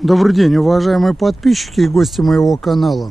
Добрый день, уважаемые подписчики и гости моего канала.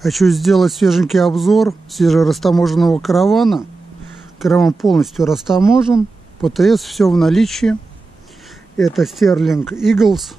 Хочу сделать свеженький обзор свежерастаможенного каравана. Караван полностью растаможен, ПТС все в наличии. Это Sterling Eagles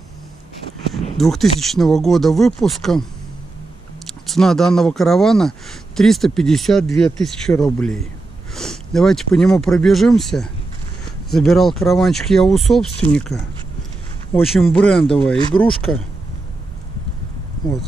2000 года выпуска. Цена данного каравана 352 тысячи рублей. Давайте по нему пробежимся. Забирал караванчик я у собственника – очень брендовая игрушка. Вот.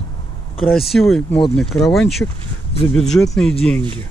Красивый, модный караванчик за бюджетные деньги.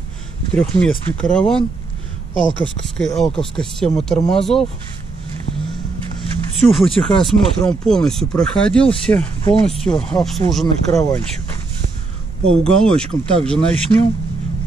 Трехместный караван. Алковская, алковская система тормозов. Сюфа техосмотр он полностью проходил. Все полностью обслуженный караванчик. По уголочкам также начнем.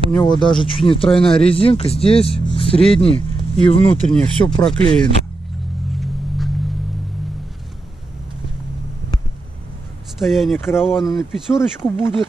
У него даже чуть не тройная резинка. Здесь средний и внутренний. Все проклеено. Состояние каравана на пятерочку будет.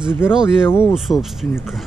Забирал я его у собственника.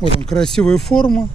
Вот он, красивая форма.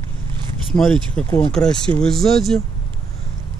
Посмотрите, какой он красивый сзади.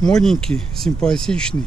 Модненький, симпатичный.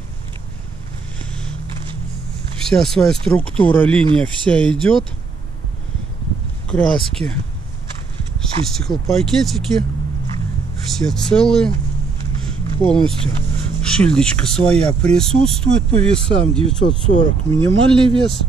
Вся своя структура, линия вся идет. Краски. Все стеклопакетики. Все целые. Полностью Шильдочка своя присутствует по весам. 940 минимальный вес,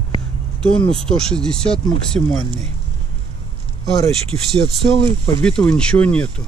тонну 160 максимальный. Арочки все целые, побитого ничего нету.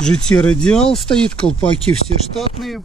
GT радиал стоит, колпаки все штатные.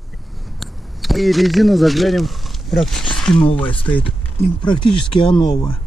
И резина, заглянем, практически новая стоит. Практически а новая.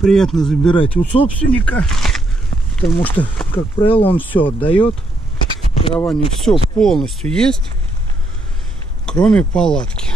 Приятно забирать у собственника, потому что, как правило, он все отдает караване все полностью есть, кроме палатки.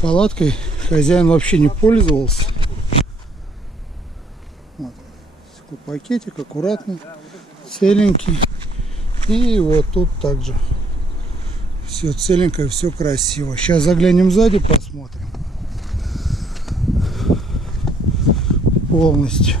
Палаткой хозяин вообще не пользовался. Вот. Пакетик аккуратный, целенький. И вот тут также все целенькое, все красиво. Сейчас заглянем сзади, посмотрим. Полностью.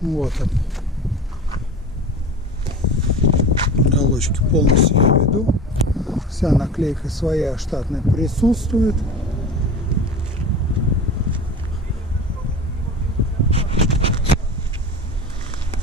Вот он. Уголочки полностью я веду. Вся наклейка своя штатная присутствует.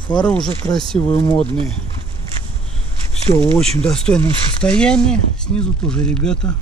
Фары уже красивые, модные. Все в очень достойном состоянии. Снизу тоже, ребята,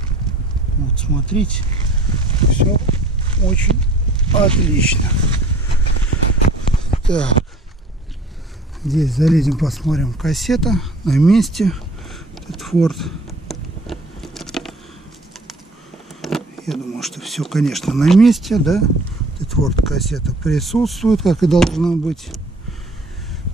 вот смотрите, все очень отлично. Так. Здесь залезем, посмотрим. Кассета на месте. Этот Форд. Я думаю, что все, конечно, на месте, да. Этот Форд кассета присутствует, как и должно быть.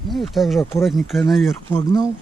Ну и также аккуратненько наверх погнал.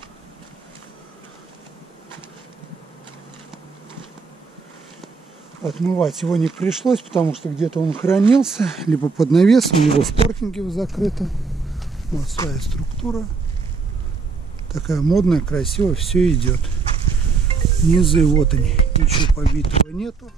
Отмывать его не пришлось, потому что где-то он хранился, либо под навесом, либо в паркинге закрыто. Вот своя структура. Такая модная, красивая, все идет. Низы, вот они, ничего побитого нету.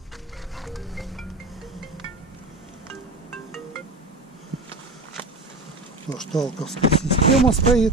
То, что алковская система стоит.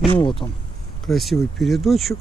Ну вот он, красивый передочек.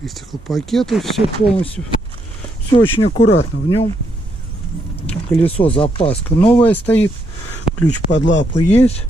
И стеклопакеты все полностью. Все очень аккуратно в нем. Колесо запаска новое стоит ключ под лапу есть.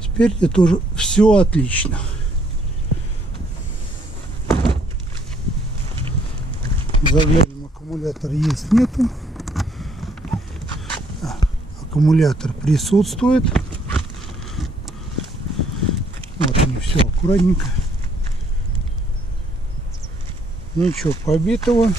Теперь это уже все отлично. Заглянем, аккумулятор есть, нету. А, аккумулятор присутствует. Вот они все аккуратненько. Ничего побитого.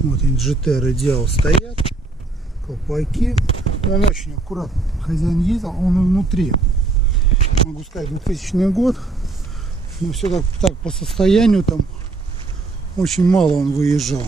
Вот они GT радиал стоят. Колпаки. Он очень аккуратно. Хозяин ездил, он внутри. Могу сказать, 2000 год. Но все так, так по состоянию там очень мало он выезжал.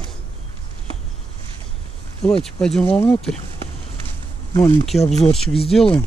Давайте пойдем вовнутрь. Маленький обзорчик сделаем.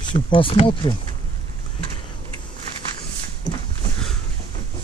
Все посмотрим.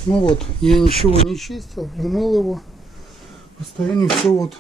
Ну вот, я ничего не чистил, мыл его. По состоянию все вот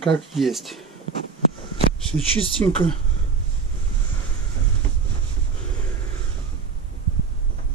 как есть. Все чистенько.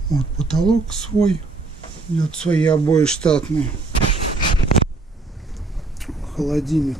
Вот потолок свой. идет свои обои штатные. Холодильник,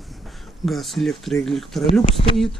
газ, электро, электролюк стоит.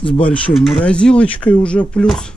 С большой морозилочкой уже плюс.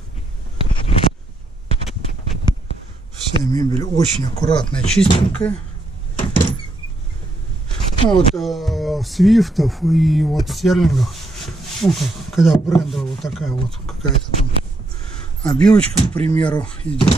Вся мебель очень аккуратная, чистенькая. Ну, вот э, свифтов и вот стерлингов, ну, как, когда брендовая вот такая вот какая-то там обивочка, к примеру, идет.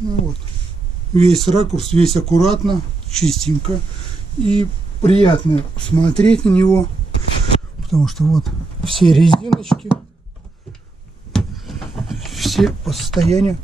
Ну, вот. Весь ракурс, весь аккуратно, чистенько. И приятно смотреть на него, потому что вот все резиночки, все по состоянию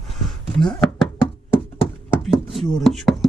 на пятерочку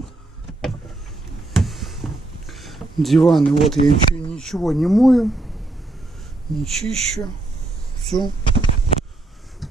диваны. Вот я ничего, ничего не мою, не чищу. Все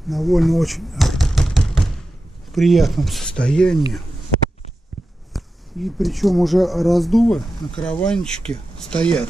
довольно очень приятном состоянии. И причем уже раздувы на караванчике стоят.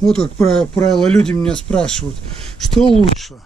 Вот как правило люди меня спрашивают, что лучше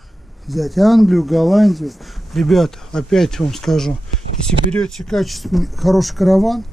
взять Англию, Голландию. Ребята, опять вам скажу, если берете качественный хороший караван,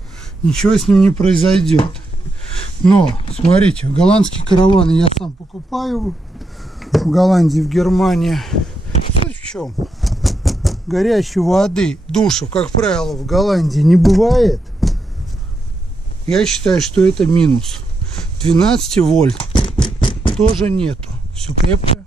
ничего с ним не произойдет. Но, смотрите, голландские караваны я сам покупаю в Голландии, в Германии. Суть в чем? Горячей воды, душев, как правило, в Голландии не бывает. Я считаю, что это минус. 12 вольт тоже нету. Все крепкое.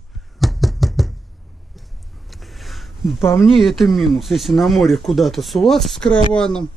По мне это минус. Если на море куда-то суваться с караваном,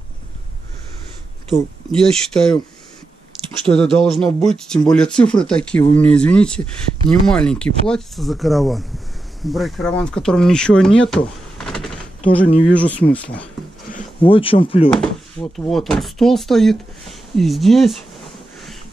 то я считаю, что это должно быть, тем более цифры такие, вы мне извините, не маленькие платятся за караван. Брать караван, в котором ничего нету, тоже не вижу смысла. Вот в чем плюс. Вот, вот он стол стоит. И здесь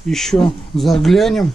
еще заглянем.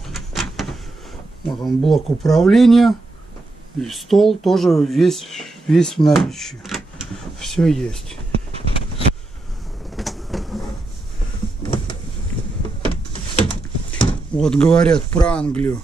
Вот он блок управления. И стол тоже весь, весь в наличии. Все есть. Вот говорят про Англию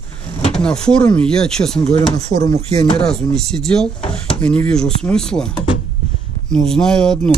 на форуме. Я, честно говоря, на форумах я ни разу не сидел. Я не вижу смысла. Но знаю одно,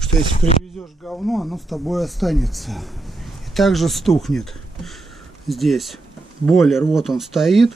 что если привезешь говно, оно с тобой останется. И также стухнет здесь. Бойлер, вот он стоит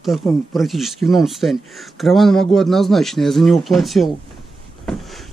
в таком практически в новом состоянии. Караван могу однозначно, я за него платил.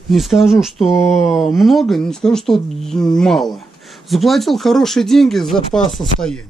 Не скажу, что много, не скажу, что мало. Заплатил хорошие деньги за по состоянию.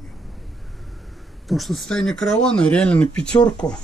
Потому что состояние каравана реально на пятерку.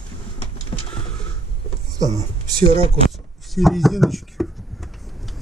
Там все ракурсы, все резиночки.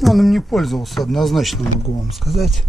Он им не пользовался, однозначно могу вам сказать.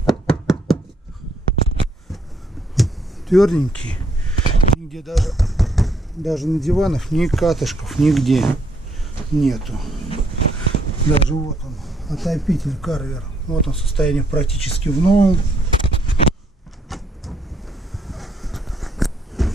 Тверденький. Нигде даже, даже на диванах ни катышков нигде нету. Даже вот он, отопитель карвер. Вот он состояние практически в новом.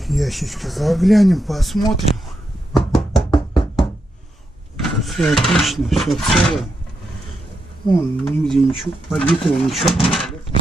Ящички заглянем, посмотрим. Все отлично, все целое. Вон, нигде ничего побитого, ничего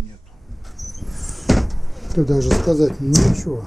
нет. Это даже сказать нечего.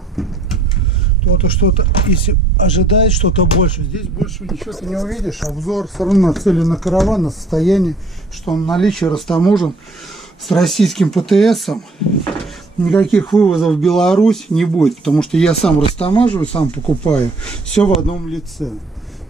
Кто-то что-то, если ожидает что-то больше, здесь больше ничего ты не увидишь. Обзор все равно нацелен на караван, на состояние, что он наличие растаможен с российским ПТСом. Никаких вывозов в Беларусь не будет, потому что я сам растамаживаю, сам покупаю. Все в одном лице.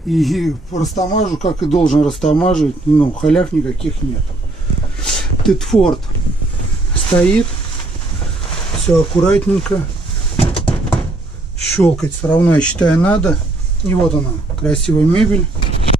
И растамажу, как и должен растамаживать, ну, халяв никаких нет. Тетфорд стоит, все аккуратненько щелкать все равно, я считаю, надо. И вот она, красивая мебель,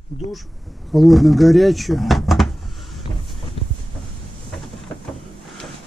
душ, холодно-горячая.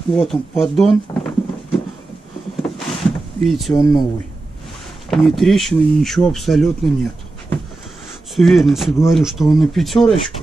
Вот он, поддон. Видите, он новый. Ни трещины, ничего абсолютно нет. С уверенностью говорю, что он на пятерочку.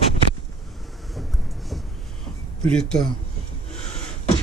Плита.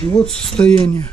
Вот состояние.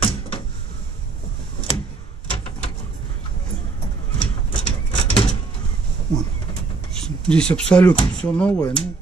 Здесь абсолютно все новое. Ну,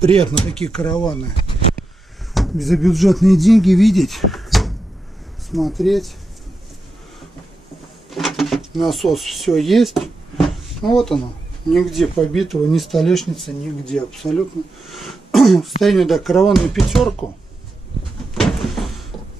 приятно такие караваны. За бюджетные деньги видеть, смотреть. Насос все есть. Ну, вот оно. Нигде побитого, ни столешницы, нигде абсолютно. Состояние, да, караван на пятерку.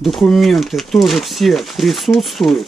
Документы тоже все присутствуют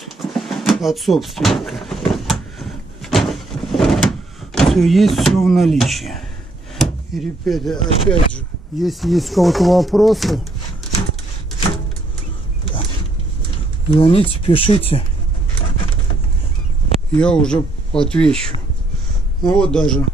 от собственника. Все есть, все в наличии. И, ребята, опять же, если есть у кого-то вопросы, звоните, пишите. Я уже отвечу. Ну вот даже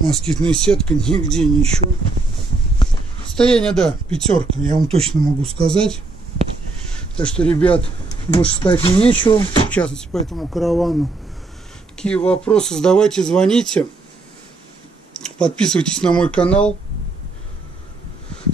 москитная сетка, нигде ничего. Состояние, да, пятерка, я вам точно могу сказать. Так что, ребят, больше сказать мне нечего, в частности, по этому каравану. Какие вопросы, задавайте, звоните. Подписывайтесь на мой канал.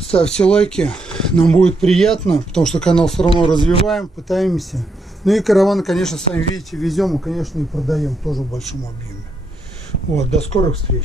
Ставьте лайки. Нам будет приятно, потому что канал все равно развиваем, пытаемся. Ну и караваны, конечно, сами видите, везем и, конечно, и продаем тоже в большом объеме. Вот, до скорых встреч.